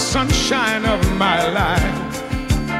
sunshine of my life.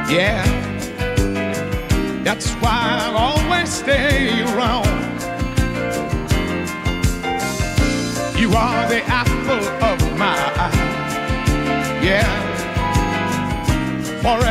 Yeah, that's why I'll always stay around. You are the apple of my eye. Yeah, forever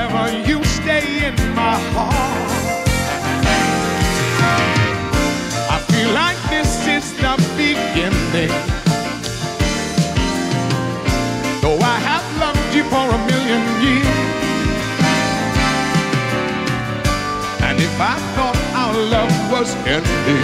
was ending,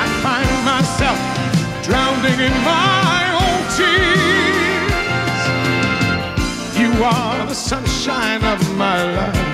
I'd find myself drowning in my own tears. You are the sunshine of my life.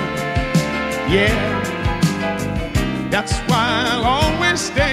Yeah. That's why I'll always stay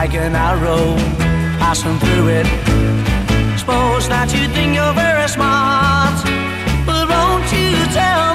like an arrow passing through it. Suppose that you think you're very smart, but won't you tell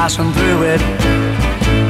passing through it.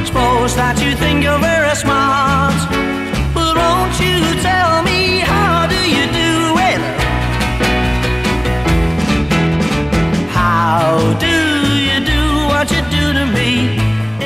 Suppose that you think you're very smart, but won't you tell me how do you do it? How do you do what you do to me?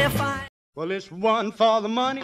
If I Well, it's one for the money,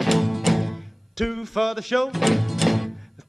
two for the show,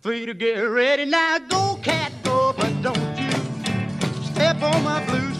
three to get ready. Now go, cat, go, but don't you step on my blue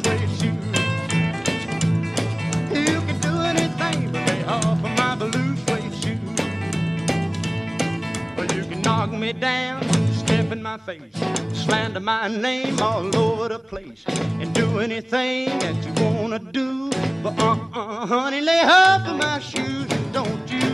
my face, slander my name all over the place, and do anything that you wanna do. But uh-uh, honey, lay off of my shoes, and don't you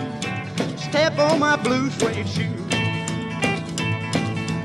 step on my blue suede shoes.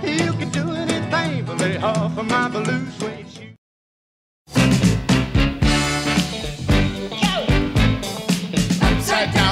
You can do anything but lay off of my blue suede shoes.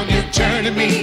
You're turning me.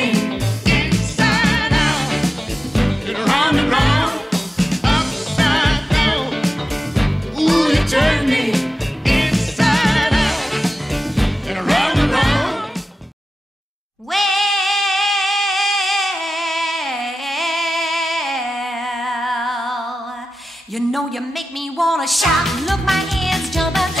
You know you make me wanna shout. Look, my hands jumping.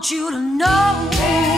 want you to know.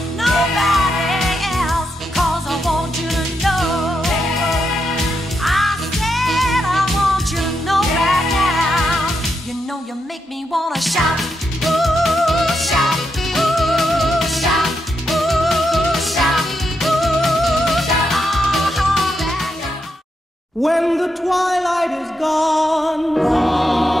when the twilight is gone ah.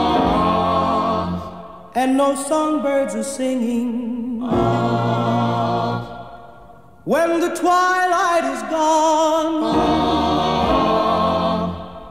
and no songbirds are singing. Ah. When the twilight is gone, ah.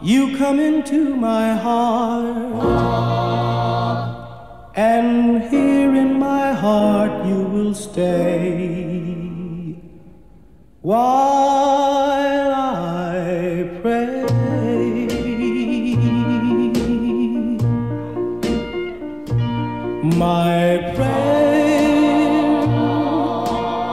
you come into my heart, and here in my heart you will stay. While my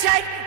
take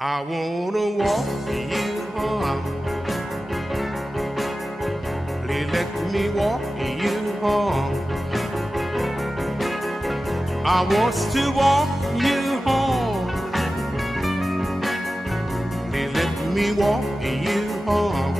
I wanna walk you home. Please let me walk you home. I want to walk you home. Please let me walk you home.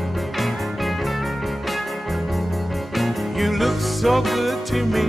You look so good to me.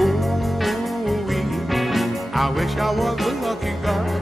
Ooh, I wish I was a lucky guy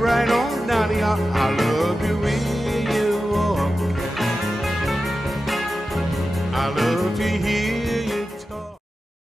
right on down here. I love you where you are. I love you here.